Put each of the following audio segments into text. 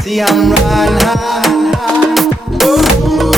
See, I'm riding high. high.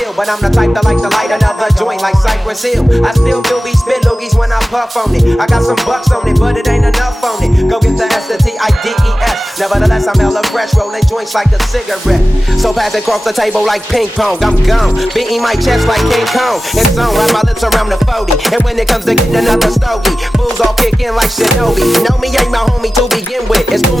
But I'm the type that like to light another joint like Cypress Hill. I still do be spit loogies when I puff on it. I got some bucks on it, but it ain't enough on it. Go get the S, the T, I, D, E, S. Nevertheless, I'm hella fresh, rolling joints like a cigarette. So pass it across the table like ping pong. I'm gone, beating my chest like King Kong. And on, wrap my lips around the 40. And when it comes to getting another stogie, fools all kick in like Shinobi. Know me ain't my homie to begin with. It's too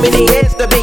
many heads to be.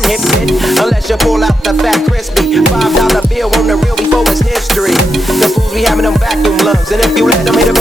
Friend hit it. Unless you pull out the fat crispy. Five dollar bill on the real before it's history. The fools be having them vacuum lungs. And if you let them hit it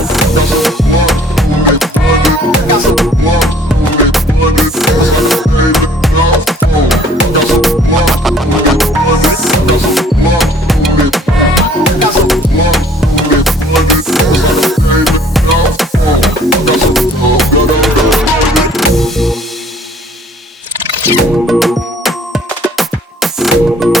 Thank